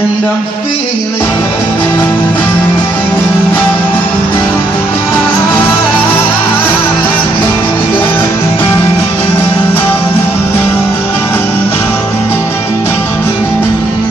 and I'm feeling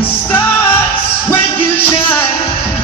Starts when you shine.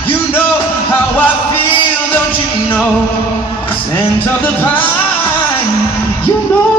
You know how I feel, don't you know? Scent of the pine. You know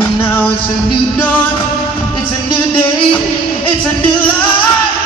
No, no, no, it's a new dawn, it's a new day, it's a new life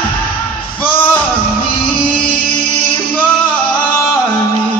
for me, for me,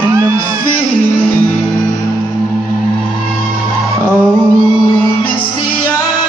and I'm feeling. Oh, misty eyes.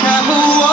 Careful, watch